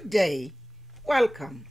Good day. Welcome.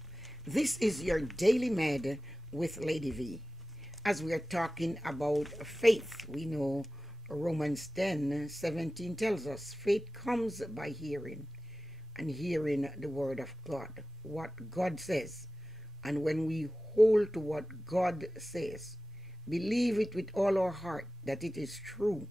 This is your Daily Med with Lady V. As we are talking about faith, we know Romans 10 17 tells us faith comes by hearing, and hearing the word of God, what God says. And when we hold to what God says, believe it with all our heart that it is true,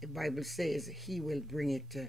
the Bible says He will bring it to,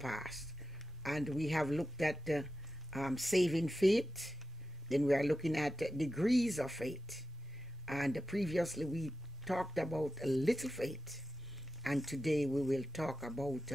pass and we have looked at uh, um, saving faith. Then we are looking at degrees of faith. And previously we talked about a little faith. And today we will talk about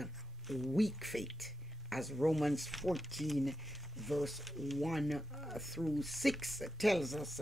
weak faith, as Romans 14, verse 1 uh, through 6 tells us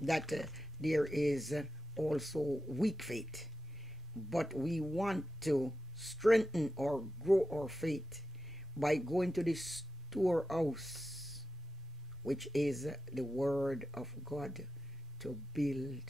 that uh, there is also weak faith. But we want to strengthen or grow our faith by going to the storehouse, which is the word of God, to build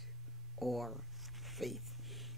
our faith.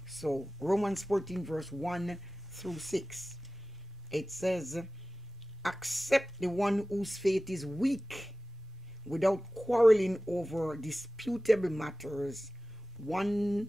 So, Romans 14, verse 1 through 6, it says, Accept the one whose faith is weak without quarreling over disputable matters. One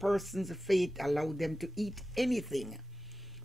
person's faith allowed them to eat anything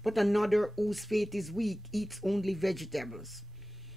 but another whose faith is weak eats only vegetables.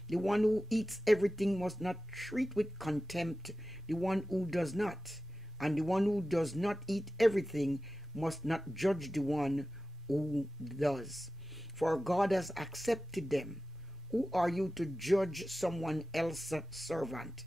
The one who eats everything must not treat with contempt the one who does not, and the one who does not eat everything must not judge the one who does. For God has accepted them. Who are you to judge someone else's servant?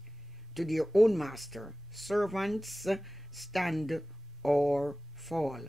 To their own master, servants stand or fall,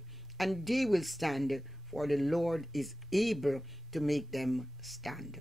and they will stand for the Lord is able to make them stand.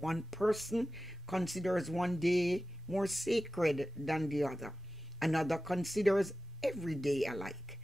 One person considers one day more sacred than the other, another considers every day alike.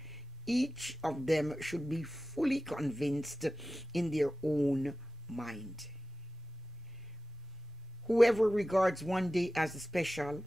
Each of them should be fully convinced in their own mind. Whoever regards one day as special,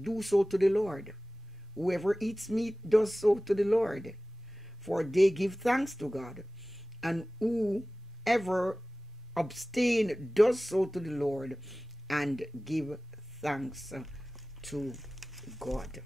do so to the Lord. Whoever eats meat does so to the Lord, for they give thanks to God and whoever abstain does so to the Lord and give thanks to God.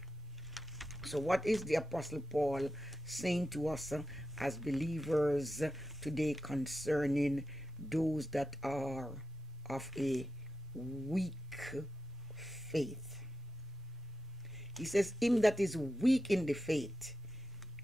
So, what is the Apostle Paul saying to us as believers today concerning those that are of a weak faith? He says, Him that is weak in the faith,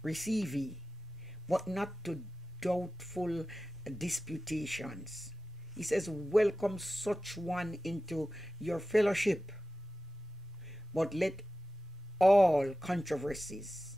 receive ye, but not to doubtful disputations. He says, Welcome such one into your fellowship, but let all controversies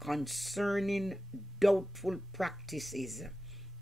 concerning doubtful practices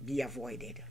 be avoided.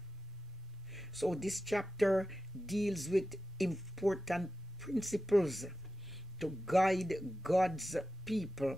So, this chapter deals with important principles to guide God's people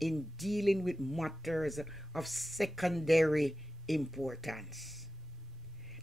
in dealing with matters of secondary importance.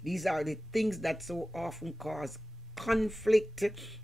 These are the things that so often cause conflict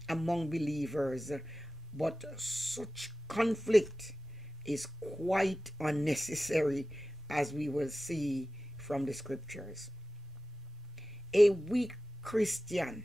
among believers, but such conflict is quite unnecessary, as we will see from the scriptures. A weak Christian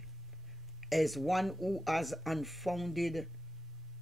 is one who has unfounded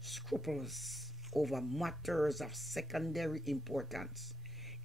scruples over matters of secondary importance.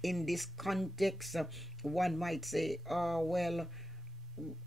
In this context, one might say, oh, well,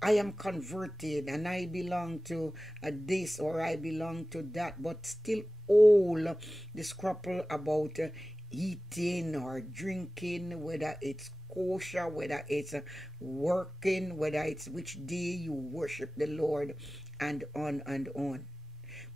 I am converted and I belong to uh, this or I belong to that, but still all the scruple about uh, eating or drinking, whether it's kosher, whether it's uh, working, whether it's which day you worship the Lord, and on and on.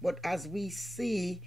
But as we see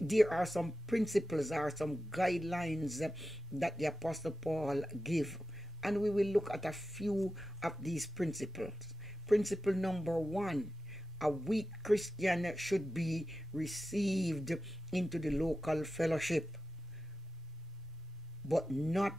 there are some principles or some guidelines that the Apostle Paul gave. And we will look at a few of these principles. Principle number one a weak Christian should be received into the local fellowship, but not,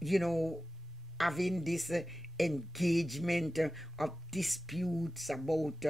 you know, having this engagement of disputes about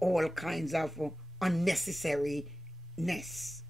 all kinds of unnecessariness.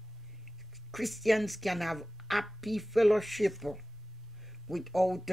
Christians can have happy fellowship without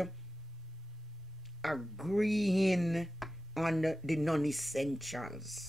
agreeing on the non-essentials.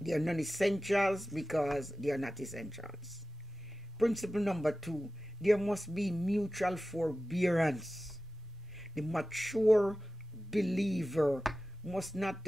They are non-essentials because they are not essentials. Principle number two, there must be mutual forbearance. The mature believer must not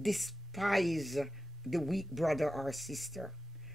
despise the weak brother or sister.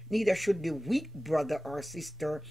Neither should the weak brother or sister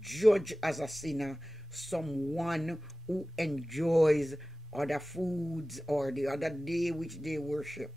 judge as a sinner someone who enjoys other foods or the other day which they worship.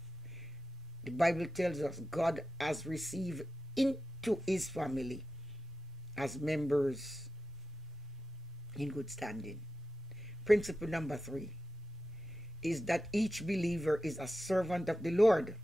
The Bible tells us God has received into his family as members in good standing. Principle number three is that each believer is a servant of the Lord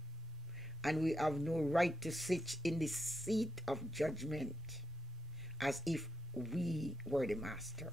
and we have no right to sit in the seat of judgment as if we were the master.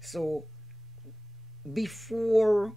So before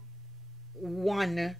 one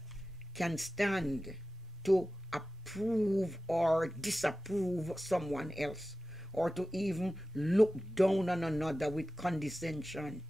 can stand to approve or disapprove someone else or to even look down on another with condescension.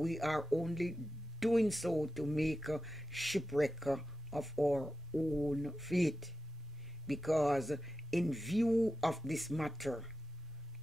We are only doing so to make a shipwreck of our own faith. Because in view of this matter,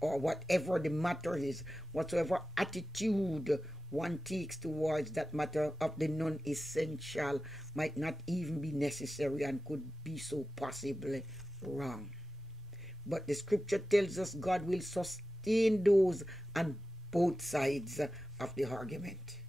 or whatever the matter is, whatsoever attitude one takes towards that matter of the non essential might not even be necessary and could be so possibly wrong. But the scripture tells us God will sustain those on both sides of the argument.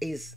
His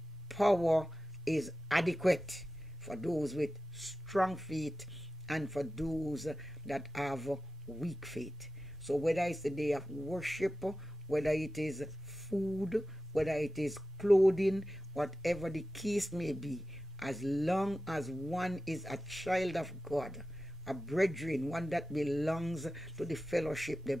power is adequate for those with strong faith and for those that have weak faith. So whether it's the day of worship, whether it is food, whether it is clothing, whatever the case may be, as long as one is a child of God, a brethren, one that belongs to the fellowship, the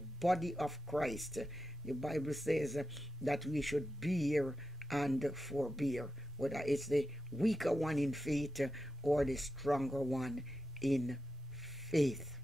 body of Christ, the Bible says that we should bear and forbear, whether it's the weaker one in faith or the stronger one in faith.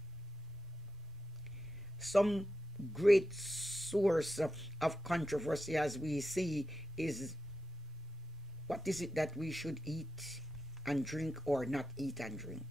Some great source of controversy, as we see, is what is it that we should eat and drink or not eat and drink?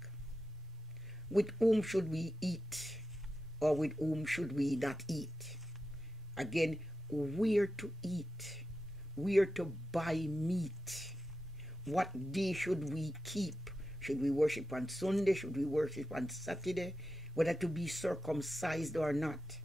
With whom should we eat or with whom should we not eat? Again, where to eat, where to buy meat, what day should we keep? Should we worship on Sunday? Should we worship on Saturday? Whether to be circumcised or not?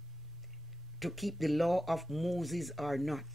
to keep the law of Moses or not,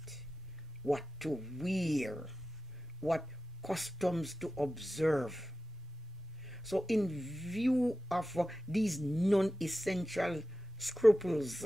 what to wear, what customs to observe. So, in view of uh, these non essential scruples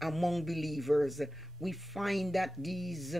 among believers, we find that these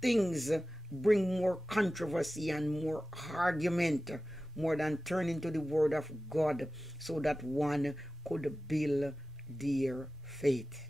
things bring more controversy and more argument more than turning to the word of God so that one could build their faith.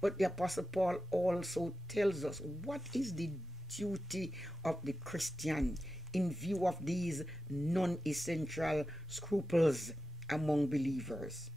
But the Apostle Paul also tells us what is the duty of the Christian in view of these non essential scruples among believers.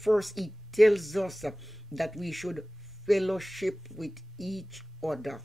First, he tells us that we should fellowship with each other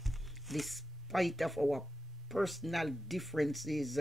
despite of our personal differences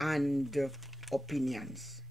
and opinions.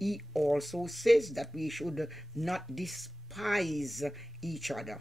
He also says that we should not despise each other.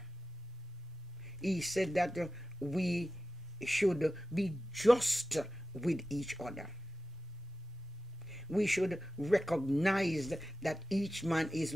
He said that we should be just with each other. We should recognize that each man is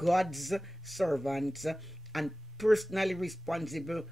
God's servant and personally responsible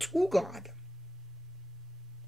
to God.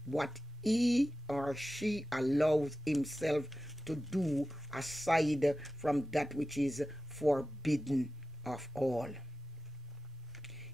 What he or she allows himself to do aside from that which is forbidden of all.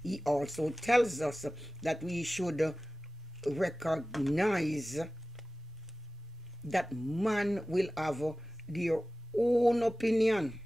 He also tells us that we should recognize that man will have their own opinion.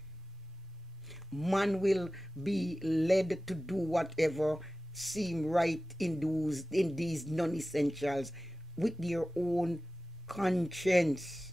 Man will be led to do whatever seem right in those in these non-essentials with their own conscience.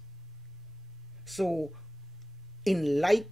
So in light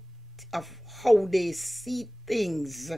of how they see things,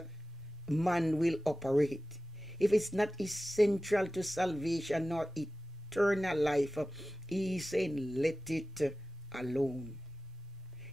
man will operate. if it's not essential to salvation or eternal life, he's saying, let it alone.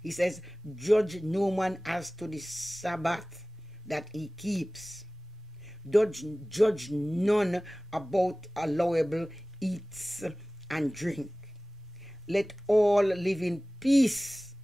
He says, judge no man as to the Sabbath that he keeps. Judge, judge none about allowable eats and drink. Let all live in peace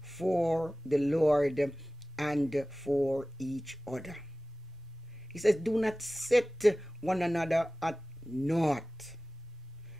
for the Lord and for each other. He says, Do not set one another at naught,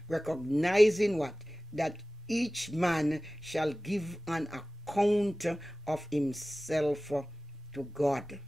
recognizing what? That each man shall give an account of himself to God.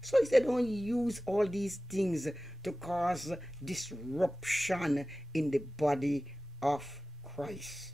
So he said, don't use all these things to cause disruption in the body of Christ.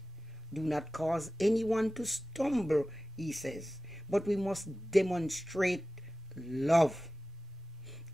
Do not cause anyone to stumble, he says. But we must demonstrate love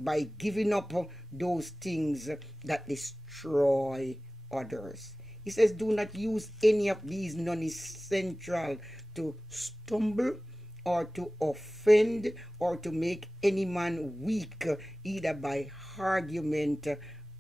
by giving up those things that destroy others. He says, do not use any of these non essential to stumble or to offend or to make any man weak, either by argument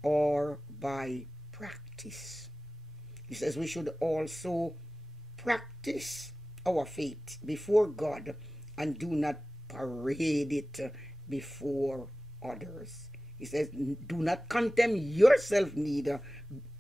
or by practice. He says we should also practice our faith before God and do not parade it before others. He says, do not condemn yourself neither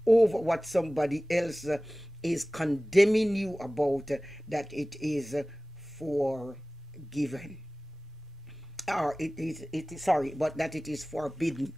over what somebody else is condemning you about, uh, that it is uh, forgiven. Or it is, it is, sorry, but that it is forbidden.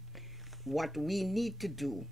What we need to do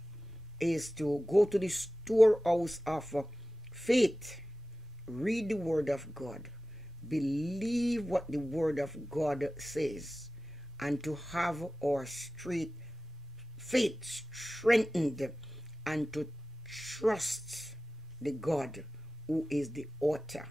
is to go to the storehouse of uh, faith, read the Word of God, believe what the Word of God says, and to have our straight faith strengthened and to trust the God who is the author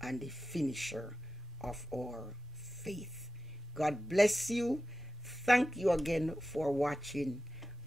and the finisher of our faith. God bless you. Thank you again for watching.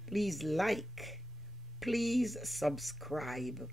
Please like, please subscribe,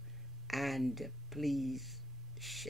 and please share.